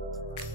you.